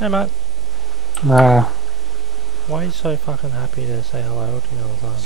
Hey mate, Nah, why are you so fucking happy to say hello to me all the time?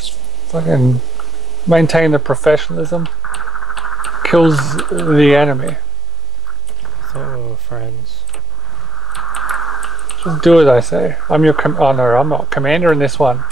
fucking maintain the professionalism. Kills the enemy. I thought we were friends. Just do as I say. I'm your com- oh no, I'm not commander in this one.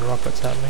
Throwing rockets at me.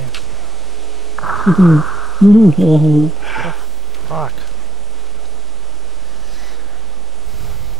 Fuck.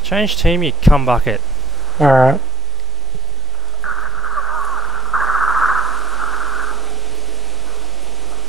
Change team, you cum bucket. Alright.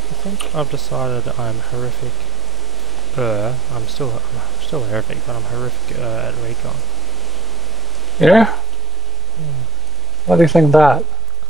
I think I've decided I'm horrific. Uh, I'm still I'm still horrific, but I'm horrific uh, at recon. Yeah? Hmm. What do you think of that?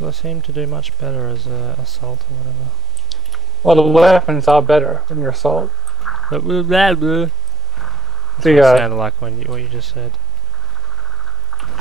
I seem to do much better as a assault or whatever. Well, the weapons are better when you're assault. That's The, what it uh, sounded like when you, what you just said.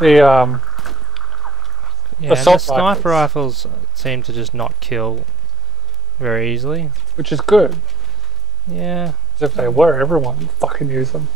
The, um, Yeah, and the sniper rifles. rifles seem to just not kill very easily. which is good. Yeah, 'cause if they were, everyone would fucking use them.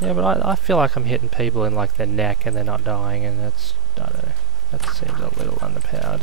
yeah, but I, I feel like I'm hitting people in like their neck and they're not dying, and that's I don't know. That seems a little underpowered.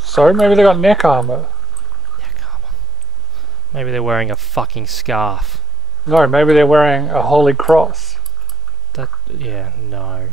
So maybe they got neck armor. Come on. Maybe they're wearing a fucking scarf. No, maybe they're wearing a holy cross. That yeah, no.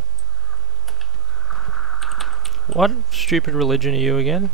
What stupid religion are you again?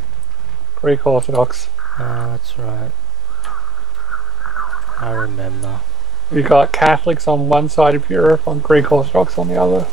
Greek Orthodox. Oh, that's right. I remember. You got Catholics on one side of Europe, on Greek Orthodox on the other.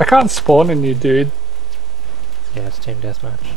I can't spawn in you, dude. Yeah, it's team deathmatch.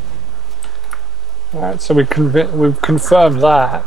Alright, so we convi- we've confirmed that.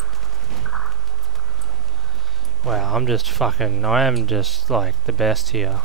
Wow, I'm just fucking. I am just like the best here.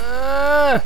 Ah!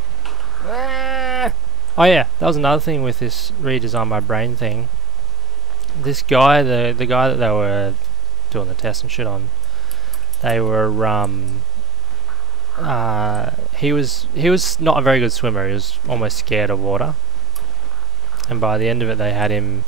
Ah! Oh yeah, that was another thing with this redesign my brain thing. This guy, the the guy that they were doing the test and shit on, they were um. Uh, he was he was not a very good swimmer. He was almost scared of water and by the end of it they had him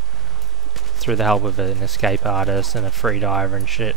through the help of an escape artist and a free diver and shit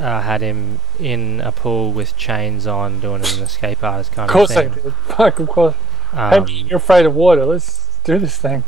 uh, had him in a pool with chains on doing an escape artist kind Of course of they thing did. Fuck, of course. um, hey, you're afraid of water. Let's do this thing.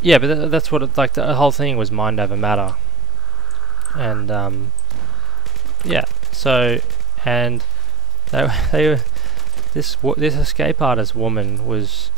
yeah but th- that's what it, like the whole thing was mind over matter and um, yeah so and they, they were this this escape artist woman was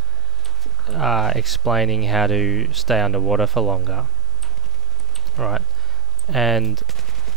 uh, explaining how to stay underwater for longer. Right. And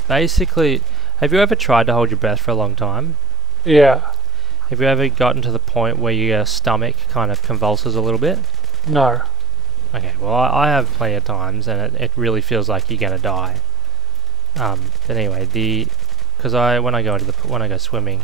basically, have you ever tried to hold your breath for a long time? Yeah. Have you ever gotten to the point where your stomach kind of convulses a little bit? No. Okay, well, I, I have plenty of times, and it, it really feels like you're gonna die. Um, but anyway, the because I when I go into the when I go swimming,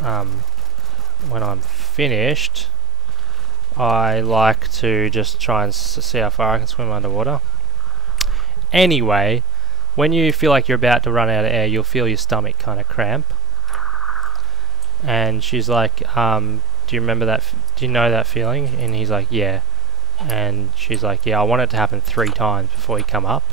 um, when I'm finished, I like to just try and see how far I can swim underwater. Anyway, when you feel like you're about to run out of air, you'll feel your stomach kind of cramp. And she's like, um, "Do you remember that? Do you know that feeling?" And he's like, "Yeah." And she's like, "Yeah, I want it to happen three times before you come up."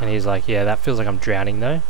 And he's like, "Yeah, that feels like I'm drowning though."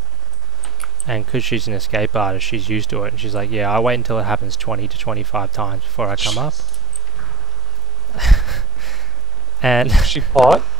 And because she's an escape artist, she's used to it. And she's like, "Yeah, I wait until it happens 20 to 25 times before I come up." and She fought.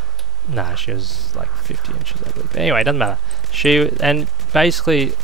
Nah, she was like 50 inches ugly. But anyway, it doesn't matter. She and basically,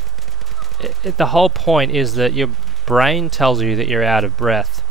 i i the whole point is that your brain tells you that you're out of breath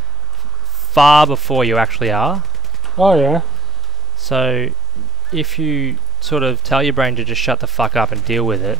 far before you actually are. Oh yeah. So, if you sort of tell your brain to just shut the fuck up and deal with it,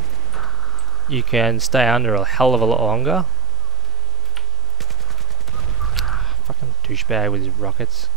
you can stay under a hell of a lot longer. Fucking douchebag with his rockets.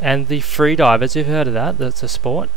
And the free divers, you've heard of that? That's a sport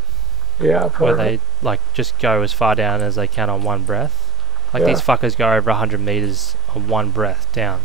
Yeah. I've where they like just go as far down as they can on one breath. Like these fuckers go over 100 meters on one breath down.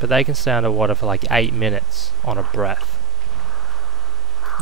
But they can stay underwater for like 8 minutes on a breath.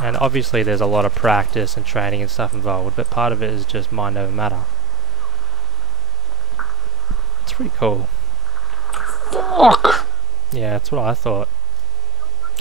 And obviously there's a lot of practice and training and stuff involved, but part of it is just mind over matter. It's pretty cool. Fuck! Yeah, that's what I thought.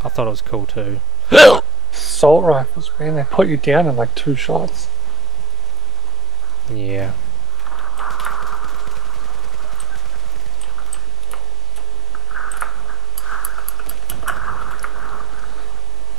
I thought it was cool too. Assault rifles, man, they put you down in like two shots. Yeah.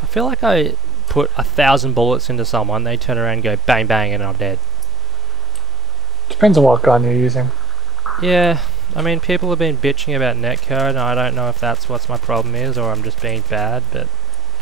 I feel like I put a thousand bullets into someone, they turn around and go bang bang and I'm dead. Depends on what gun you're using. Yeah, I mean people have been bitching about netcode and I don't know if that's what my problem is or I'm just being bad, but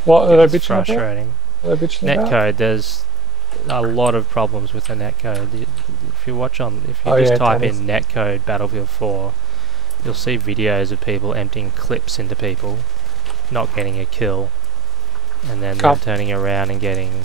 What are they it's bitching about? frustrating. What are they bitching about? Netcode, there's a lot of problems with the netcode. If you watch on, if you Oh, just yeah, type in netcode Battlefield 4, you'll see videos of people emptying clips into people, not getting a kill, and then Can't- turning around and getting,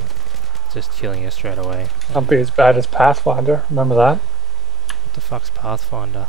just killing you straight away. Can't be as bad as Pathfinder. Remember that? What the fuck's Pathfinder?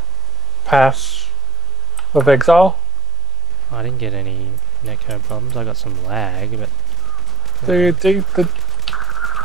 Path of Exile. I didn't get any netcode problems. I got some lag, but The, the, the,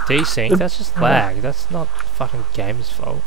desync. That's just lag. That's not fucking game's fault.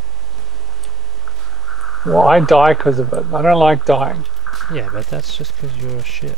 well, I die because of it. I don't like dying. Yeah, but that's just because you're a shit.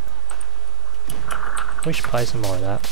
We should play some more of that.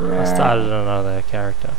Yeah. I started another character.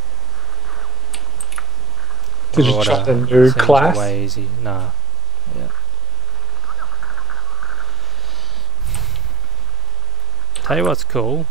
Did you try the new class? Way easy. Nah. Yeah. Tell you what's cool.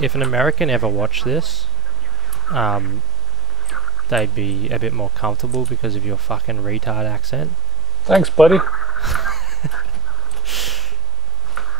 If an American ever watched this, um, they'd be a bit more comfortable because of your fucking retard accent. Thanks, buddy.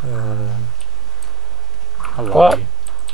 Uh, I love What? you.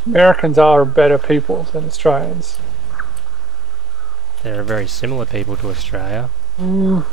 Americans are better people than Australians. They're very similar people to Australia. Mm,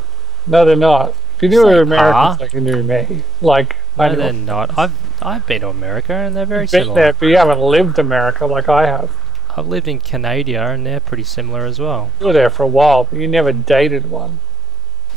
no, they're not. If you knew Say Americans are. like you knew me, like I No, know they're not. I've I've been to America and they're very been similar. there, but you haven't lived America like I have. I've lived in Canada and they're pretty similar as well. You were there for a while, but you never dated one.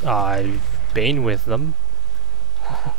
I've been with them.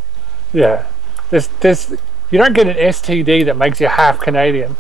Yeah, this this you don't get an STD that makes you half Canadian.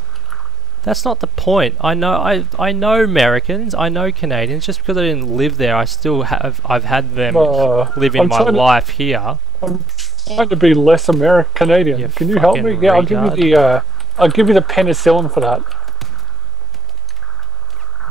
That's not the point. I know I I know Americans. I know Canadians. Just because I didn't live there, I still have. I've had them Uh, live in my trying to- life here. I'm trying to be less American Canadian. You Can you help me? Yeah, I'll give you the uh, I'll give you the penicillin for that.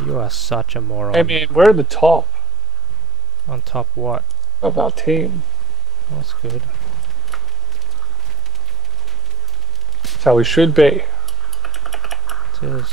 You are such a moron. I mean, we're at the top On top what? of our team. That's good. That's how we should be. What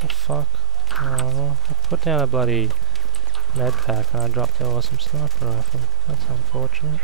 the fuck? Oh, I put down a bloody med pack and I dropped the awesome sniper rifle. That's unfortunate.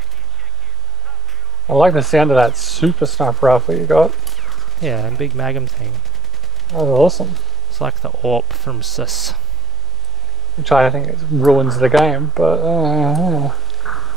I like the sound of that super sniper rifle you got. Yeah, and big Magnum thing. That was awesome. It's like the AWP from CS. Which I think ruins the game, but uh,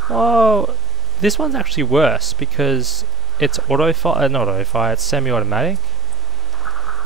Oh, this one's actually worse because it's auto fire, uh, not auto fire, it's semi-automatic.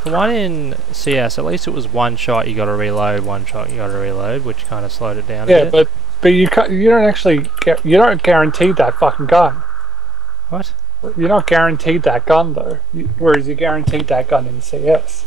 The one in CS, at least it was one shot you got to reload, one shot you got to reload, which kind of slowed it down a yeah, but but you you don't actually get you don't guarantee that fucking gun. what? You're not guaranteed that gun though. You, whereas you guaranteed that gun in CS.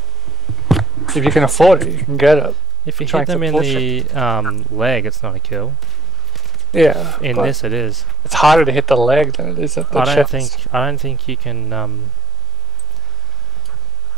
If you can afford it, you can get it. If you hit them in the um, leg, it's not a kill. Yeah. In this, it is. it's harder to hit the leg than it is at the I don't chest. think. I don't think you can. Um,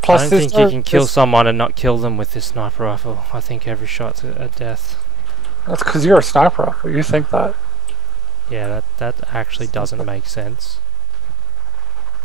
Plus, I don't think no- you can kill someone and not kill them with this sniper rifle. I think every shot's a, a death. That's because you're a sniper rifle. You think that? Yeah, that that actually doesn't make sense.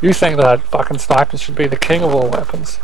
You think that fucking snipers should be the king of all weapons?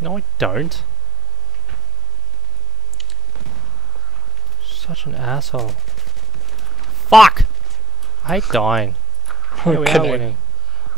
No, I don't. Such an asshole. Fuck! I hate dying. Here we are Kidding. winning.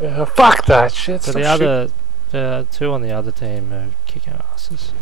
Yeah, fuck that shit. So the shooting. other, the two on the other team are kicking asses.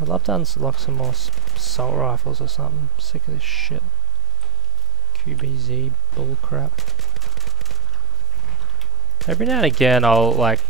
I'd love to unlock some more s- assault rifles or something. Sick of this shit. QBZ bullcrap. Every now and again, I'll like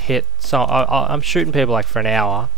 hit. So I, I, I'm shooting people like for an hour,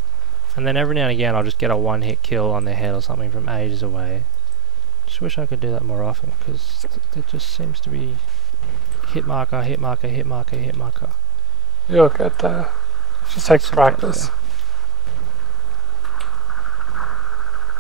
and then every now and again, I'll just get a one-hit kill on their head or something from ages away. Just wish I could do that more often because it just seems to be hit marker, hit marker, hit marker, hit marker. You'll get there. Just takes practice.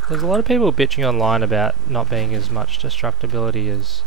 There's a lot of people bitching online about not being as much destructibility as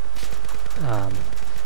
um,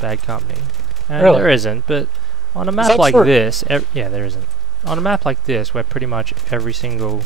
Bad Company. And Really? there isn't, but on a map like true? this, yeah, there isn't. On a map like this, where pretty much every single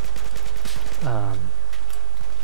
um,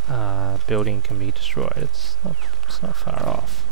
uh, building can be destroyed, it's not, it's not far off.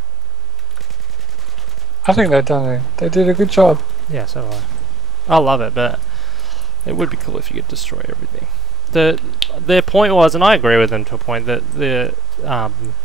I think they've done it. They did a good job. Yeah, so I. I love it, but it would be cool if you could destroy everything. The their point was, and I agree with them to a point that the um,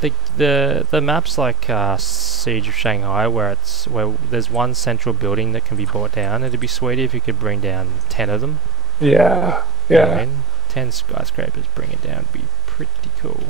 the the the maps like uh, Siege of Shanghai, where it's where there's one central building that can be brought down. It'd be sweet if you could bring down ten of them. Yeah, you know I yeah, mean? Ten skyscrapers, bring it down. Would be pretty cool.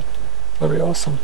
that'd be awesome.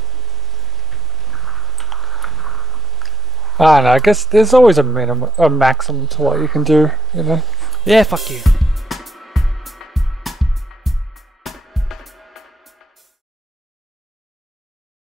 I don't know. I guess there's always a minimum, a maximum to what you can do. You know. Yeah, fuck you.